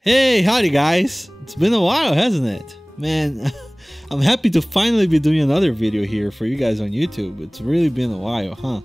Hey, howdy guys! It's been a while, hasn't it? Man, I'm happy to finally be doing another video here for you guys on YouTube. It's really been a while, huh?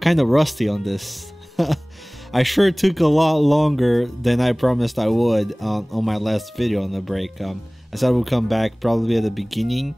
Kind of rusty on this. I sure took a lot longer than I promised I would on, on my last video on the break. Um, I said I would come back probably at the beginning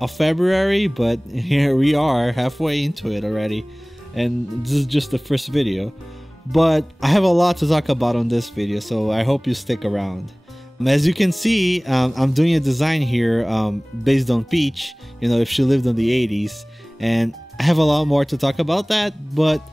of February, but here we are halfway into it already. And this is just the first video. But I have a lot to talk about on this video, so I hope you stick around. As you can see, um, I'm doing a design here um, based on Peach, you know, if she lived in the 80s. And I have a lot more to talk about that, but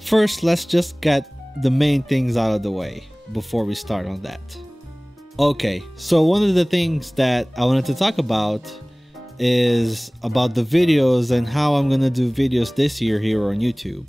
first let's just get the main things out of the way before we start on that. Okay, so one of the things that I wanted to talk about is about the videos and how I'm gonna do videos this year here on YouTube.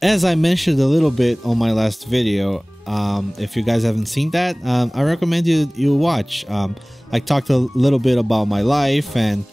As I mentioned a little bit on my last video, um, if you guys haven't seen that, um, I recommend you you watch. Um, I talked a little bit about my life and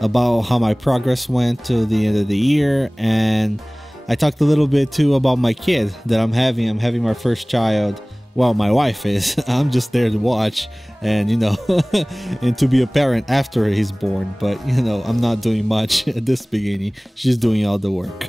about how my progress went to the end of the year, and I talked a little bit too about my kid that I'm having. I'm having my first child. Well, my wife is. I'm just there to watch and you know, and to be a parent after he's born. But you know, I'm not doing much at this beginning. She's doing all the work.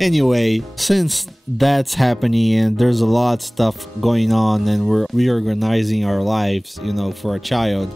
anyway, since that's happening and there's a lot of stuff going on and we're reorganizing our lives, you know, for a child.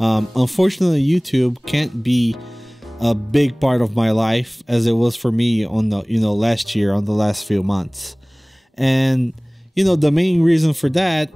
Um, unfortunately, YouTube can't be a big part of my life as it was for me on the you know last year on the last few months and you know the main reason for that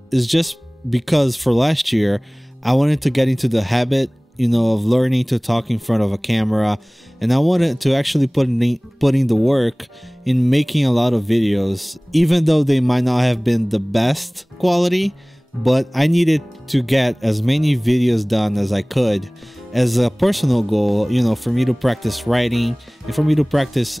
is just because for last year i wanted to get into the habit you know of learning to talk in front of a camera. And i wanted to actually put in putting the work in making a lot of videos even though they might not have been the best quality but i needed to get as many videos done as i could as a personal goal, you know, for me to practice writing and for me to practice,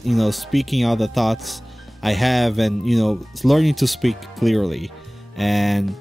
you know, speaking all the thoughts I have and, you know, learning to speak clearly. And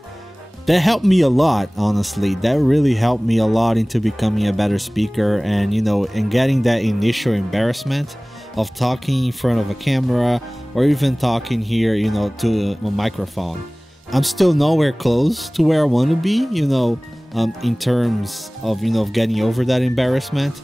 that helped me a lot, honestly. That really helped me a lot into becoming a better speaker and, you know, and getting that initial embarrassment of talking in front of a camera or even talking here, you know, to a microphone. I'm still nowhere close to where I want to be, you know um, in terms of you know of getting over that embarrassment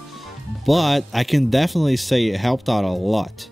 but i can definitely say it helped out a lot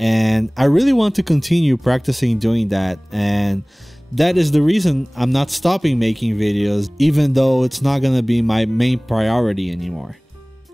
and i really want to continue practicing doing that and that is the reason i'm not stopping making videos even though it's not to be my main priority anymore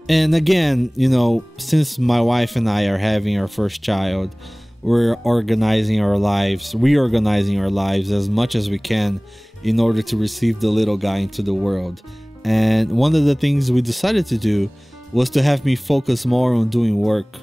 and again you know since my wife and i are having our first child we're organizing our lives reorganizing our lives as much as we can in order to receive the little guy into the world. And one of the things we decided to do was to have me focus more on doing work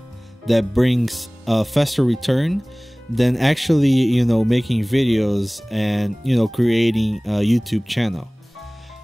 that brings a faster return than actually, you know, making videos and, you know, creating a YouTube channel.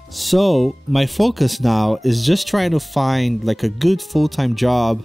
So, my focus now is just trying to find like a good full-time job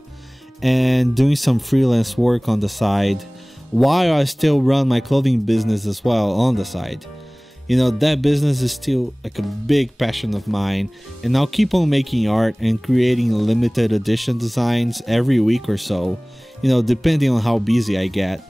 and doing some freelance work on the side while I still run my clothing business as well on the side you know that business is still like a big passion of mine and i'll keep on making art and creating limited edition designs every week or so you know depending on how busy i get.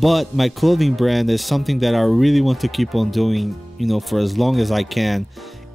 But my clothing brand is something that i really want to keep on doing you know for as long as i can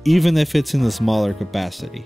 even if it's in a smaller capacity.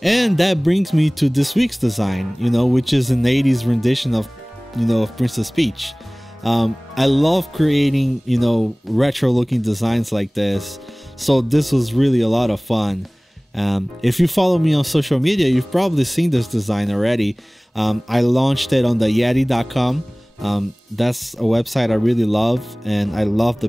And that brings me to this week's design you know which is an 80s rendition of you know of princess peach um, I love creating, you know, retro looking designs like this. So this was really a lot of fun. Um, if you follow me on social media, you've probably seen this design already. Um, I launched it on the Yetee.com. Um, that's a website I really love, and I love the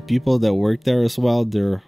people that work there as well. They're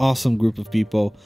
awesome group of people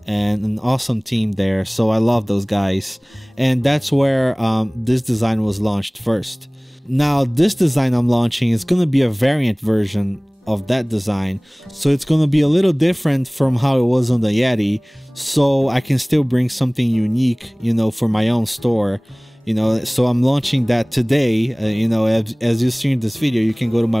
and an awesome team there. So I love those guys, and that's where um, this design was launched first. Now this design I'm launching is going to be a variant version of that design so it's going to be a little different from how it was on the Yetee so I can still bring something unique you know for my own store you know so I'm launching that today uh, you know as, as you see in this video you can go to my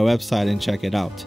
website and check it out.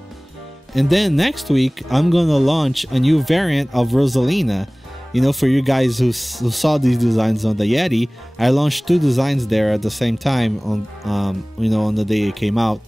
And then next week I'm gonna launch a new variant of Rosalina you know, for you guys who, who, saw these designs on the Yetee, I launched two designs there at the same time on, um, you know, on the day it came out.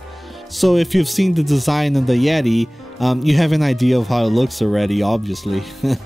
So if you've seen the design on the Yetee, um, you have an idea of how it looks already, obviously.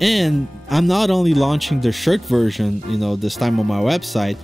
and I'm not only launching the shirt version, you know, this time on my website,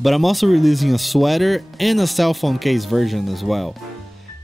but I'm also releasing a sweater and a cell phone case version as well.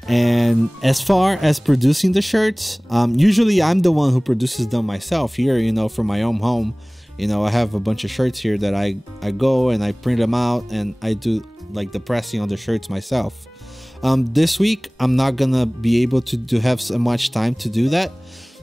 And as far as producing the shirts, um, usually I'm the one who produces them myself here, you know, from my own home. You know, I have a bunch of shirts here that I, I go and I print them out and I do like the pressing on the shirts myself. Um, this week, I'm not gonna be able to, to have so much time to do that.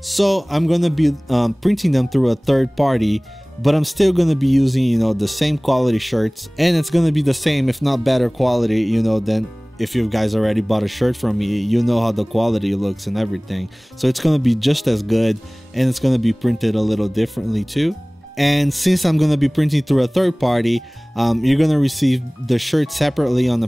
So I'm gonna be um, printing them through a third party, but I'm still gonna be using, you know, the same quality shirts and it's gonna be the same, if not better quality, you know, than if you guys already bought a shirt from me, you know how the quality looks and everything. So it's gonna be just as good and it's gonna be printed a little differently too. And since I'm gonna be printing through a third party, um, you're gonna receive the shirt separately on the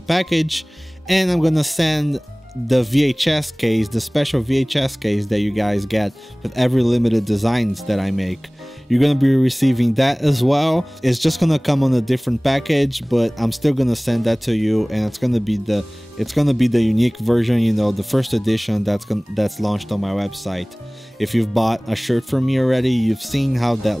package and I'm gonna send the VHS case, the special VHS case that you guys get with every limited designs that I make. You're gonna be receiving that as well. It's just gonna come on a different package, but I'm still gonna send that to you, and it's gonna be the it's gonna be the unique version, you know, the first edition that's gonna, that's launched on my website. If you've bought a shirt from me already, you've seen how that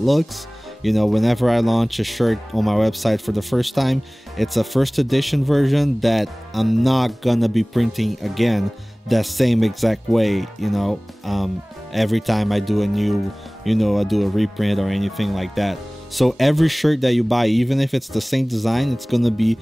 looks. You know, whenever I launch a shirt on my website for the first time, it's a first edition version that I'm not gonna be printing again that same exact way, you know, um, every time I do a new, you know, I do a reprint or anything like that. So every shirt that you buy, even if it's the same design, it's gonna be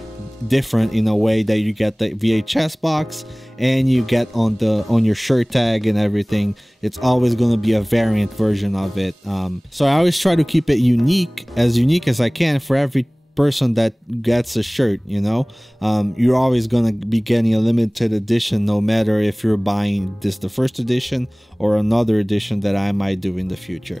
different in a way that you get the VHS box and you get on the on your shirt tag and everything. It's always gonna be a variant version of it. Um, so I always try to keep it unique, as unique as I can for every person that gets a shirt you know um, you're always gonna be getting a limited edition no matter if you're buying this the first edition or another edition that i might do in the future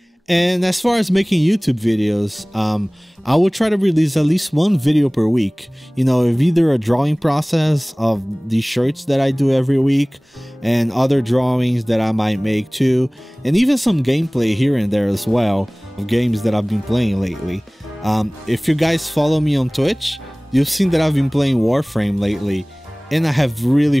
and as far as making YouTube videos, um, I will try to release at least one video per week. You know, of either a drawing process of these shirts that I do every week and other drawings that I might make too, and even some gameplay here and there as well of games that I've been playing lately. Um, if you guys follow me on Twitch, you've seen that I've been playing Warframe lately, and I have really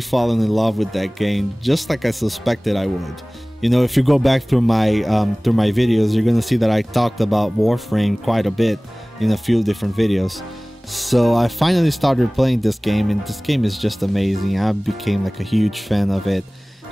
fallen in love with that game, just like I suspected I would. You know, if you go back through my um, through my videos, you're gonna see that I talked about Warframe quite a bit in a few different videos. So I finally started playing this game, and this game is just amazing. I became like a huge fan of it,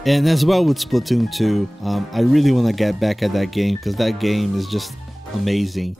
and as well with Splatoon 2, um, I really want to get back at that game because that game is just amazing.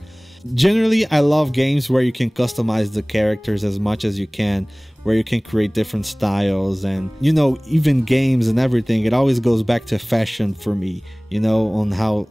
Generally, I love games where you can customize the characters as much as you can, where you can create different styles and you know even games and everything it always goes back to fashion for me you know on how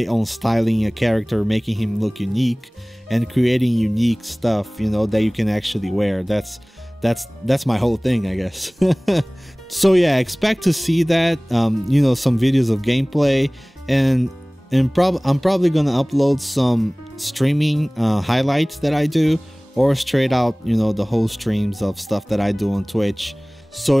on styling a character making him look unique and creating unique stuff you know that you can actually wear. That's that's that's my whole thing i guess. So yeah expect to see that um, you know some videos of gameplay and and prob i'm probably gonna upload some streaming uh, highlights that i do or straight out, you know, the whole streams of stuff that I do on Twitch. So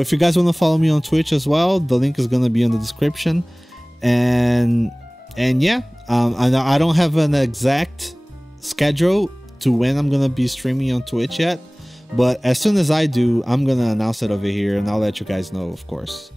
if you guys want to follow me on Twitch as well, the link is going to be in the description. And and yeah, um, I, I don't have an exact schedule to when I'm going to be streaming on Twitch yet. But as soon as I do, I'm going to announce it over here and I'll let you guys know, of course.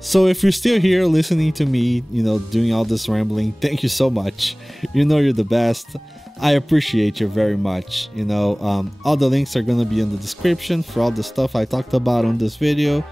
So if you're still here listening to me, you know, doing all this rambling, thank you so much. You know you're the best. I appreciate you very much. You know, um, all the links are gonna be in the description for all the stuff I talked about on this video.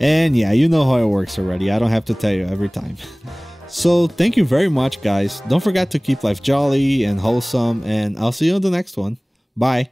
And yeah, you know how it works already. I don't have to tell you every time. so thank you very much, guys. Don't forget to keep life jolly and wholesome, and I'll see you on the next one. Bye.